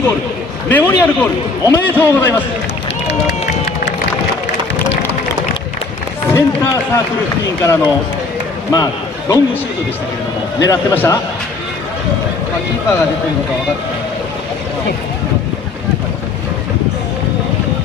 戦ゴールメモリアルゴールおめでとうございます。センターサークル付近からのまあロングシュートでしたけれども狙ってました？まあ、キーパーが出てることは分かって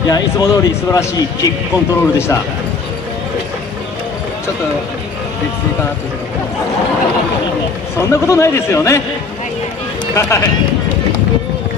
い。やいつも通り素晴らしいキックコントロールでした。ちょっと別性かなというそんなことないですよね。はい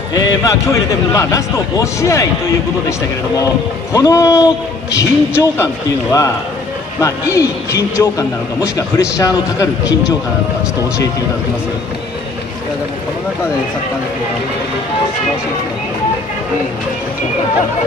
えーまあ、今日入れても、まあ、ラスト5試合ということでしたけれどもこの緊張感っていうのは、まあ、いい緊張感なのかもしくはプレッシャーのかかる緊張感なのかちょっと教えていただけます？いやでもこの中でサッカーできるのは本当に素晴らしいですねいい緊張感と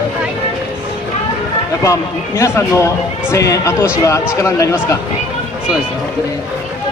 やっぱ皆さんの声援後押しは力になりますか？そうですね。本当に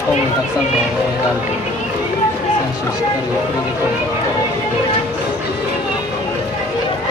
ホームにたくさんの応援があると選手しっかりプレーできる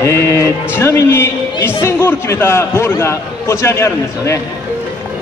えーちなみに1000ゴール決めたゴールがこちらにあるんですよね。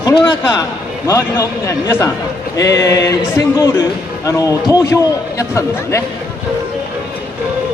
この中周りのね皆さん、えー1000ゴールあの投票やってたんですよね。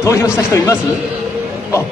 投票した人います？あ。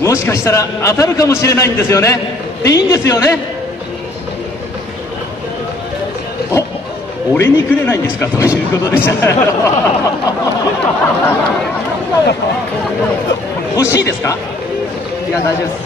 もしかしたら当たるかもしれないんですよね。でいいんですよね。お俺にくれないんですか？ということでした 欲しいですか？いや大丈夫です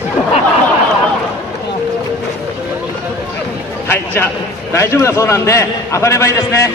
はい、じゃあ大丈夫だそうなんで当たればいいですね。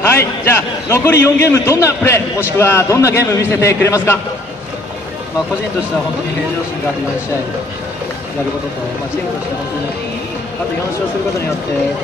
はい、じゃあ残り4ゲームどんなプレーもしくはどんなゲーム見せてくれますか？まあ、個人としては本当に平常心であと4試合やることと、まあ、チームとしては本当にあと4勝することによって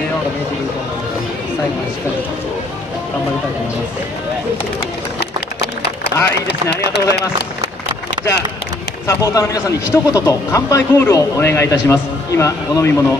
J1 が見えてくると思うので最後までしっかり頑張りたいと思います。あい、いですね。ありがとうございます。じゃあサポーターの皆さんに一言と乾杯コールをお願いいたします。今お飲み物。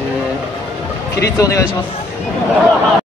えー、起立お願いします。